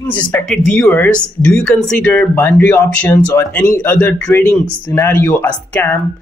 Respected viewers, do you consider binary options or any other trading scenario a scam?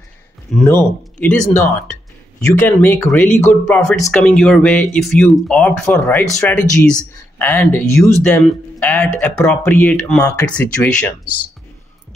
No, it is not. You can make really good profits coming your way if you opt for right strategies and use them at appropriate market situations.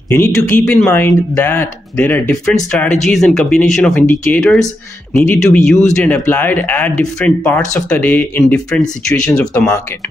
You need to keep in mind that there are different strategies and combination of indicators needed to be used and applied at different parts of the day in different situations of the market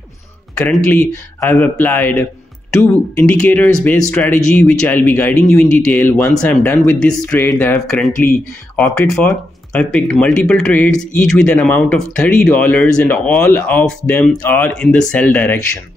currently I've applied two indicators based strategy which I'll be guiding you in detail once I'm done with this trade that I've currently opted for. I've picked multiple trades each with an amount of $30 and all of them are in the sell direction.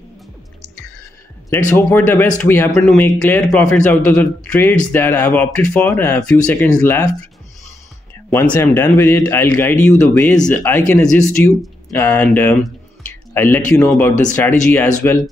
Let's hope for the best. We happen to make clear profits out of the trades that I have opted for. A few seconds left. Once I'm done with it, I'll guide you the ways I can assist you and um, I'll let you know about the strategy as well.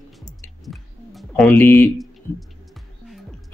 Only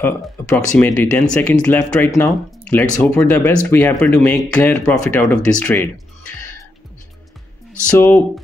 uh, approximately 10 seconds left right now. Let's hope for the best. We happen to make clear profit out of this trade. So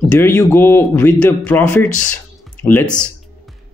there you go with the profits. Let's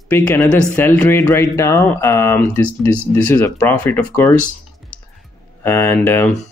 pick another sell trade right now. Um, this this this is a profit, of course, and. Um,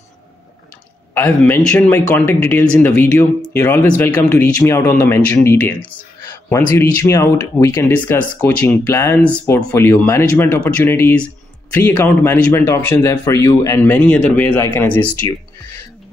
I've mentioned my contact details in the video. You're always welcome to reach me out on the mentioned details. Once you reach me out, we can discuss coaching plans, portfolio management opportunities, free account management options I have for you, and many other ways I can assist you.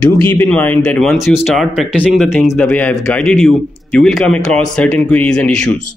Do keep in mind that once you start practicing the things the way I've guided you, you will come across certain queries and issues.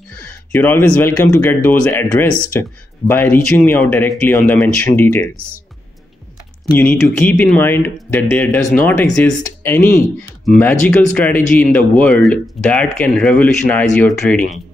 You're always welcome to get those addressed by reaching me out directly on the mentioned details you need to keep in mind that there does not exist any magical strategy in the world that can revolutionize your trading.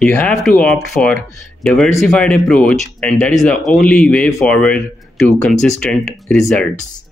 You have to opt for diversified approach and that is the only way forward to consistent results.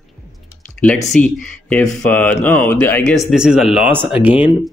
Let's see if uh, no i guess this is a loss again.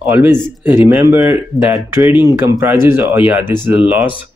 Always remember that trading comprises oh yeah this is a loss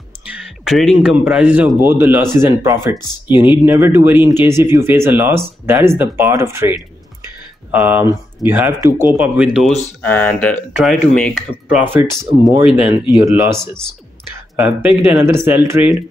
Trading comprises of both the losses and profits. You need never to worry in case if you face a loss. That is the part of trade. Um, you have to cope up with those and uh, try to make profits more than your losses. I've picked another sell trade.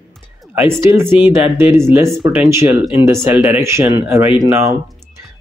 I still see that there is less potential in the sell direction right now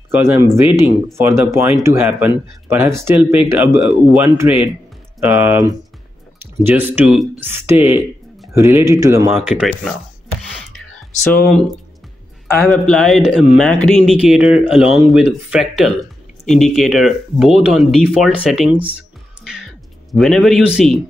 because I'm waiting for the point to happen. But I've still picked up one trade um, just to stay related to the market right now. So I have applied a MACD indicator along with fractal indicator both on default settings. Whenever you see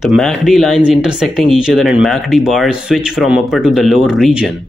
the MACD lines intersecting each other and MACD bars switch from upper to the lower region,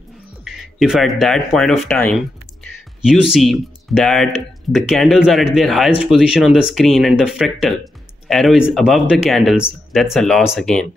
if at that point of time you see that the candles are at their highest position on the screen and the fractal arrow is above the candles, that's a loss again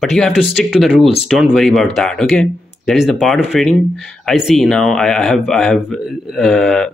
but you have to stick to the rules. Don't worry about that okay? That is the part of trading i see now i, I have i have uh,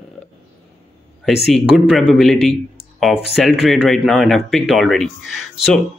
i see good probability of sell trade right now and have picked already. So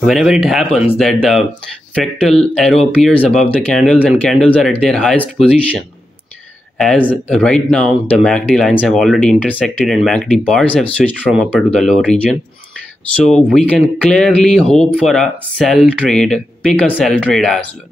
whenever it happens that the fractal arrow appears above the candles and candles are at their highest position as right now the MACD lines have already intersected and MACD bars have switched from upper to the lower region so we can clearly hope for a sell trade, pick a sell trade as well.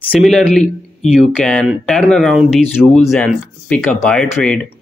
Similarly, you can turn around these rules and pick a buy trade.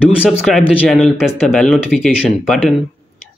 Do subscribe the channel, press the bell notification button.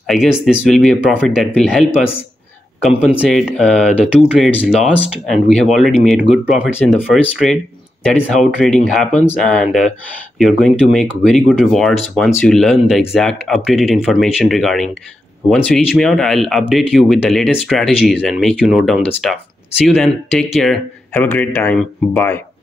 I guess this will be a profit that will help us compensate uh, the two trades lost and we have already made good profits in the first trade that is how trading happens and uh, you're going to make very good rewards once you learn the exact updated information regarding. Once you reach me out i'll update you with the latest strategies and make you note down the stuff. See you then. Take care. Have a great time. Bye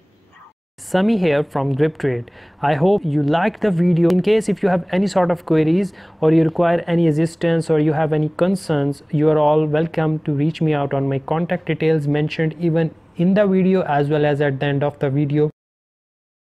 Sami here from Grip Trade. I hope you liked the video. In case if you have any sort of queries or you require any assistance or you have any concerns, you are all welcome to reach me out on my contact details mentioned even in the video as well as at the end of the video